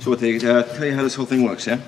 So what they uh, tell you how this whole thing works, yeah?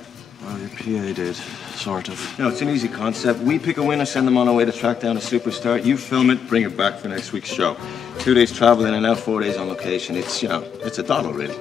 Well, your PA did, sort of. No, it's an easy concept. We pick a winner, send them on our way to track down a superstar. You film it, bring it back for next week's show. Two days travel in and out, four days on location. It's, you know, it's a doddle, really.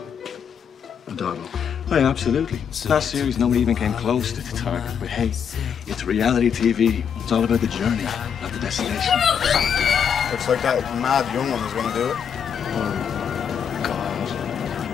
A doddle. Oh, yeah, absolutely. Last series, nobody even came close to the target. But hey, it's reality TV. It's all about the journey, not the destination. Looks like that mad young one is going to do it. God.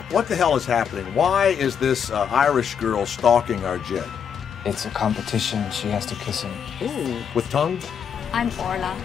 What the hell is happening? Why is this uh, Irish girl stalking our Jed? It's a competition. She has to kiss him. With tongues? I'm Orla.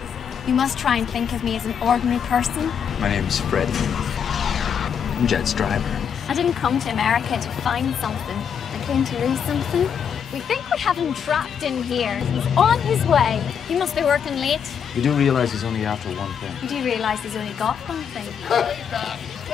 You must try and think of me as an ordinary person. My name's Freddie. I'm Jed's driver. I didn't come to America to find something. I came to lose something. We think we have him trapped in here. He's on his way. He must be working late. You do realize he's only after one thing. You do realise he's only got one thing.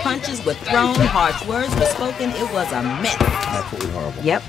Punches were thrown, harsh words were spoken. It was a mess. Absolutely horrible. Yep.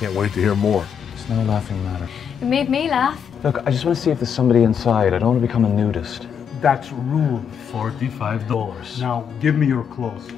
Can't wait to hear more. It's no laughing matter. It made me laugh. Look, I just want to see if there's somebody inside. I don't want to become a nudist. That's rule $45. Now give me your clothes.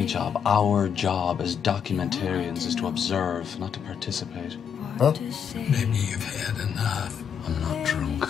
My job, our job as documentarians is to observe, not to participate. Maybe you've had enough. I'm not drunk.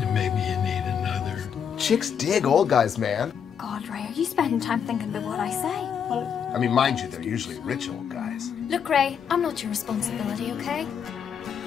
And maybe you need another. Chicks dig old guys, man. God, Ray, are you spending time thinking about what I say? I mean, mind you, they're usually rich old guys. Look, Ray, I'm not your responsibility, okay?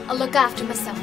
I'll look after myself.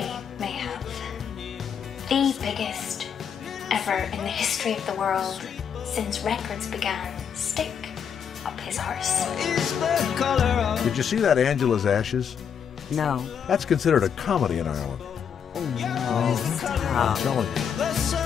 You. May have the biggest ever in the history of the world since records began stick up his arse. Is the color of Did you see that Angela's Ashes? No. That's considered a comedy in Ireland. Oh, no. Stop. I'm telling you. the sun.